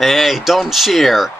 Hey, don't cheer!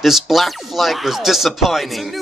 This black flag was disappointing.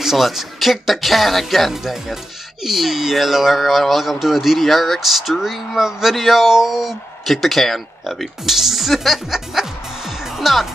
So let's kick the can again, dang it. Hello everyone, welcome to a DDR Extreme video. Kick the can. Heavy. Not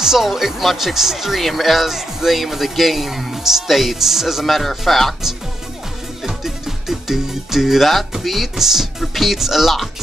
so much extreme as the name of the game states, as a matter of fact. do That beat repeats a lot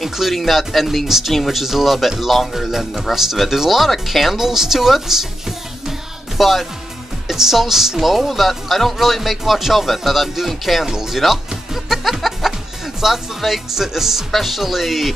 including that ending stream, which is a little bit longer than the rest of it. There's a lot of candles to it, but it's so slow that I don't really make much of it, that I'm doing candles, you know? so that's what makes it especially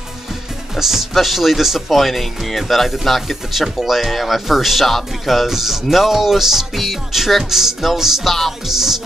especially disappointing that I did not get the AAA on my first shot because no speed tricks, no stops,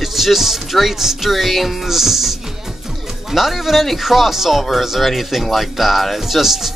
it's just straight streams, not even any crossovers or anything like that. It's just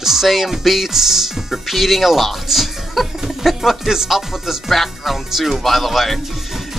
the same beats repeating a lot. what is up with this background too, by the way?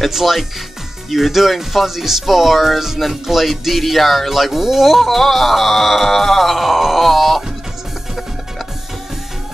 It's like you were doing Fuzzy Spores and then played DDR like whoa!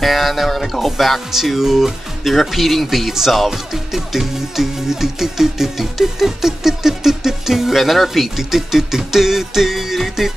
And then we're gonna go back to the repeating beats of and then repeat.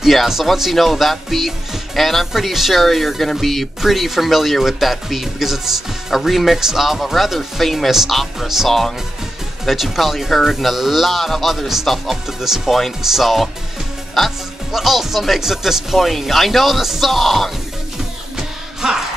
Yeah, so once you know that beat, and I'm pretty sure you're gonna be pretty familiar with that beat because it's a remix of a rather famous opera song that you probably heard in a lot of other stuff up to this point, so that's what also makes it disappointing. I know the song! Ha!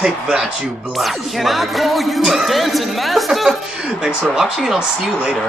Take that, you black Can I call you a dancing master? Thanks for watching, and I'll see you later.